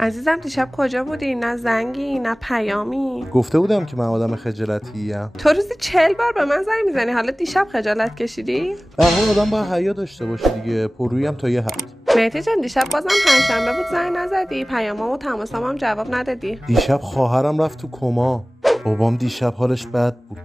عزیزم دیشب کجا بودی؟ نه زنگی نه پیامی. گفته بودم که من آدم خجالتی ام تو روزی چل بار به من زنگ می‌زنی. حالا دیشب خجالت کشیدی؟ به هر آدم باید حیا داشته باشه دیگه. پرویم تا یه حد. مهدی جان دیشب بازم پنجشنبه بود زنگ نزدی. پیامام و تماسام هم جواب ندادی. دیشب خواهرم رفت تو کما. بابام دیشب حالش بد بود.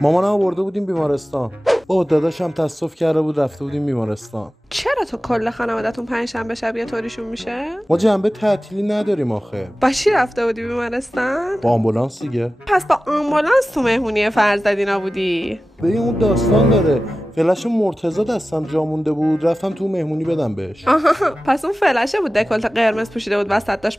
مامانم آورده بودیم بیمارستان. با داداشم تصف کرده بود رفته بودیم بیمارستان. چرا تو کل خانوادتون پنجشنبه شب یه طوریشون میشه؟ ما جنبه تعطیلی نداریم آخه. با چی رفته بودی بیمارستان؟ با آمبولانس دیگه. پس با آمبولانس تو مهمونی فرزدینا بودی؟ ببین اون داستان داره. فلش مرتزا دستم جا مونده بود رفتم تو مهمونی بدم بهش. آها پس اون فلشه بود دکلت قرمز پوشیده بود وسط داشت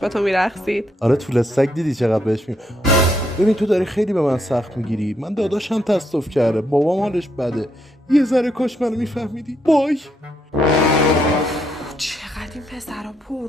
با تو میرقصید. آره طول سگ دیدی چقدر بهش می ببین تو داری خیلی به من سخت می‌گیری. من داداشم تصف کرده. بابام حالش بده. یه ذره کاش منو میفهمیدی. بای. چقدر این پسرا پر